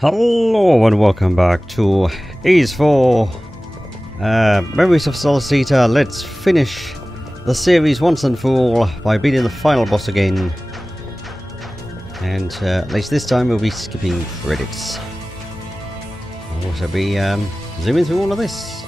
Hello and welcome back to Ys 4 uh, Memories of Celceta. Let's finish the series once and for all by beating the final boss again. And uh, at least this time we'll be skipping credits. We'll also be um, zooming through all of this.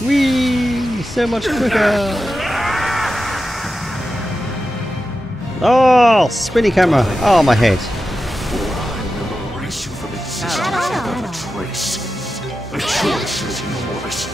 Whee! So much quicker! Oh, spinny camera! Oh, my head. Trace. A choice is yours.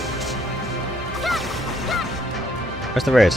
Where's the red?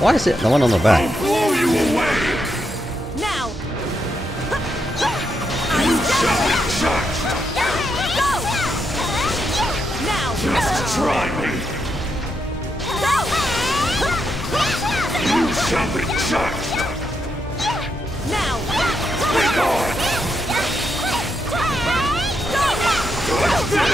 Why is it the one on the back? Blow you away! Now! You shall be judged! Now! Just try me!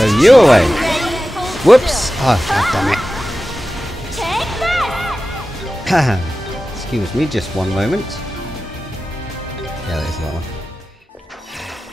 So you away. Whoops! Oh, God damn it. Excuse me, just one moment. Yeah, there's that one.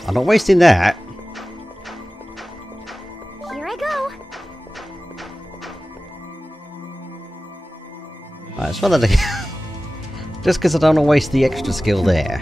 I'm not wasting that. Here I go. Right, it's rather just because I don't want to waste the extra skill there.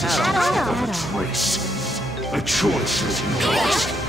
From existence without a trace. A choice is yours.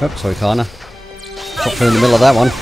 Oops, sorry, Karna. Got through in the middle of that one.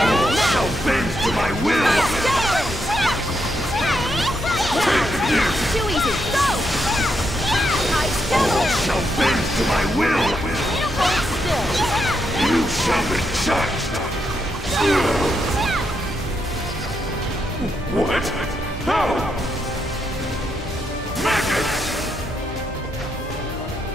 All shall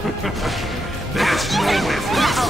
I'll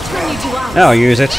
turn you to ice! I'll use it.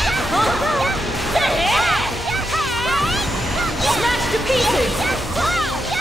Smash to pieces!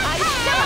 Ice shot!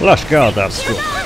Now! Lush guard, that's good.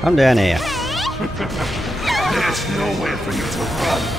Come down here. There's nowhere for you to run!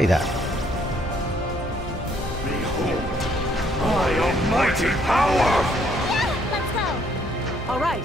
Take that. Behold, My almighty power! All right.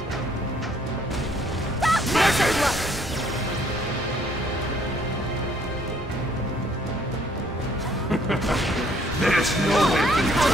There's no way for you to!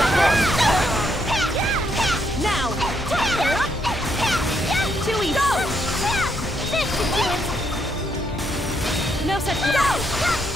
Now. Too easy. No such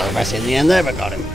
Hello, mess in the end there, but got him.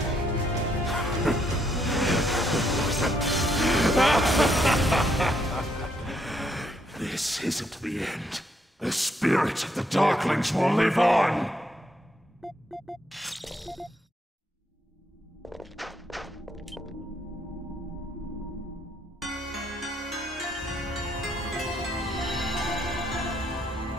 This isn't the end. The spirits of the Darklings will live on!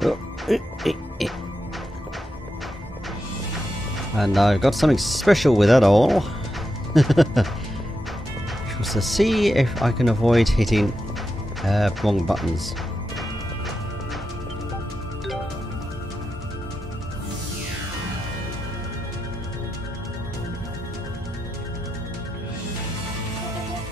Oh, eh, eh. And I've got something special with that all. Which was to see if I can avoid hitting uh, wrong buttons.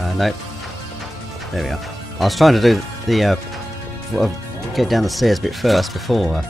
Uh, nope. There we are. I was trying to do the, uh, uh, get down the stairs a bit first before. Uh...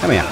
Come here.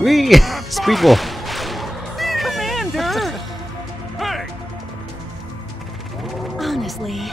Wee! Speedball! Honestly.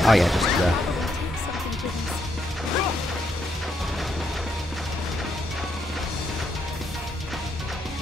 Oh yeah, just uh,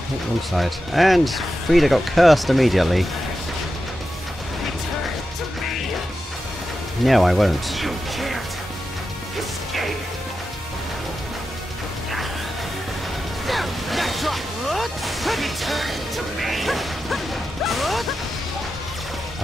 oh, wrong side. And Frieda got cursed immediately. No, I won't.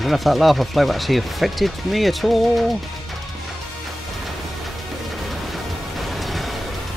Don't know if that lava flow actually affected me at all.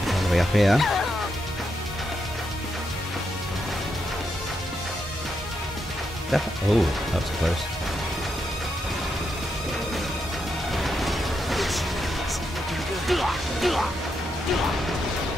All the way up here. Oh, that was close.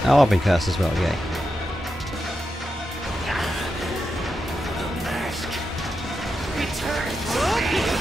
Oh, I've been cursed as well, yay.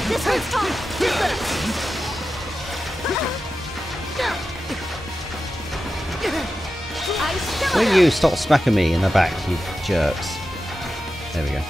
This. Get better. Will you stop smacking me in the back, you jerks? There we go.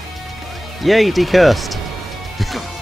Yay, decursed!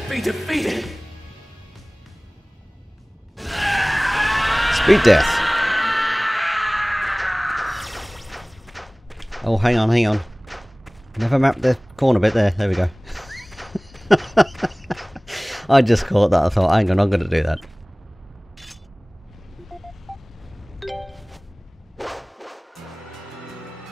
can't be defeated. Speed death! Oh, hang on, hang on. Never mapped the corner bit there. There we go. I just caught that. I thought, hang on, I'm not going to do that.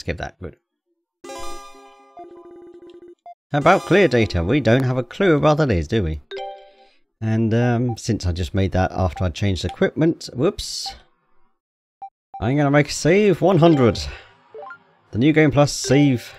Skip that. Good. About clear data, we don't have a clue about that is, do we? And um, since I just made that after I changed equipment, whoops. I'm gonna make a save 100. The new game plus save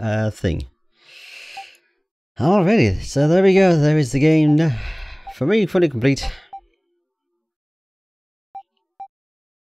uh, thing. Alrighty, so there we go. There is the game for me, fully complete.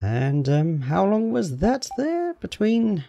And um, how long was that there between?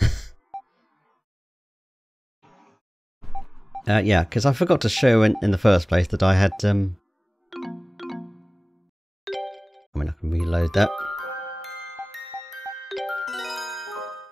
uh, yeah, because I forgot to show in, in the first place that I had. Um... I mean, I can reload that.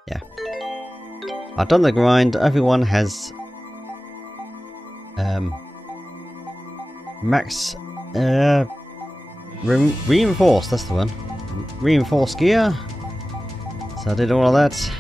Yeah, I've done the grind. Everyone has um, max. Uh, Re reinforced, that's the one. Reinforced gear. So I did all of that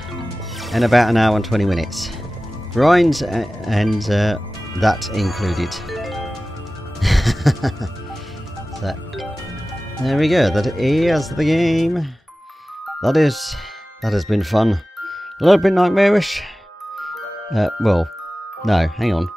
in about an hour and 20 minutes. Grind and uh, that included. so, there we go, that is the game. That is, that has been fun. A little bit nightmarish. Uh, well, no, hang on.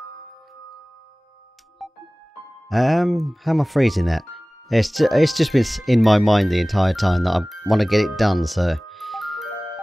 Um, how am I freezing that? It's just, it's just been in my mind the entire time that I want to get it done, so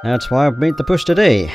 that's why I've made the push today.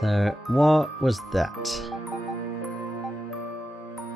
So, what was that?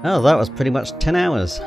Oh, that was pretty much 10 hours.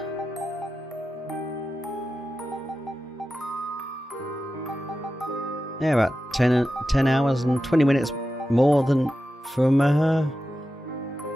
Yeah, about 10, 10 hours and 20 minutes more than from uh,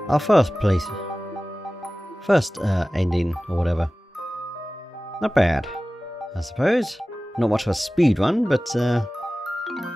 our first place. First uh, ending, or whatever. Not bad, I suppose. Not much of a speed run, but uh,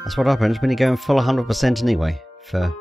that's what happens when you're going full 100% anyway, for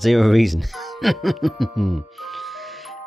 zero reason.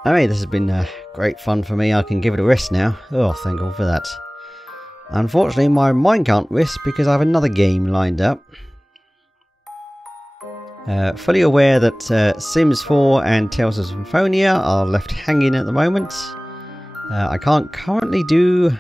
Alright, this has been uh, great fun for me. I can give it a rest now. Oh, thank God for that. Unfortunately, my mind can't rest because I have another game lined up. Uh, fully aware that uh, Sims 4 and Tales of Symphonia are left hanging at the moment. Uh, I can't currently do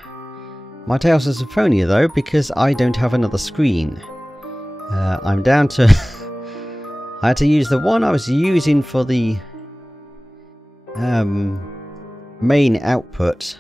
my Tales of Symphonia though because I don't have another screen. Uh, I'm down to... I had to use the one I was using for the um, main output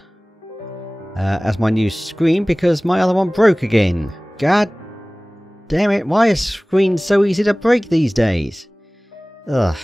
uh, as my new screen because my other one broke again. God Damn it, why are screens so easy to break these days? Ugh.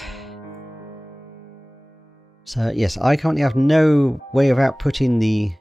So yes, I currently have no way of outputting the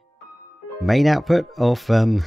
main output of um,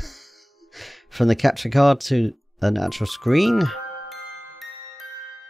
from the capture card to an actual screen.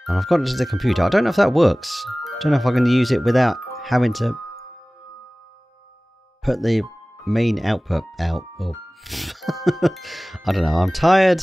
And I've got it to the computer. I don't know if that works. I don't know if I can use it without having to put the main output out. Or I don't know. I'm tired.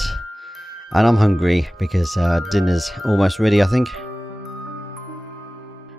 And I'm hungry because uh, dinner's almost ready, I think.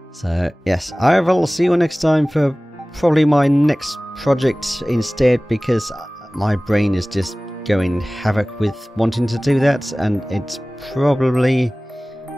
So, yes, I will see you next time for probably my next project instead because my brain is just going havoc with wanting to do that and it's probably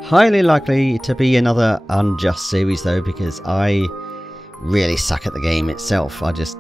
highly likely to be another unjust series though because I really suck at the game itself. I just...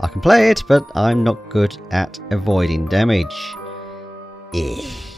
I can play it, but I'm not good at avoiding damage. Eh.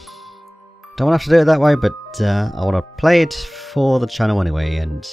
Don't want to have to do it that way, but uh, I want to play it for the channel anyway, and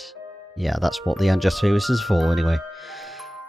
yeah, that's what the Unjust Series is for anyway.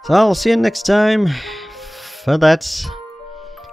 So I'll see you next time for that,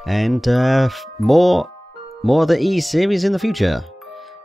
and uh, more, more of the E series in the future.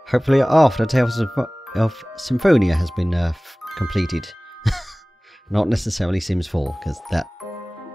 Hopefully after Tales of, of Symphonia has been uh, completed. Not necessarily Sims 4, because that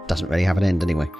doesn't really have an end anyway.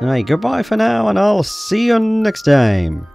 Alright, goodbye for now, and I'll see you next time.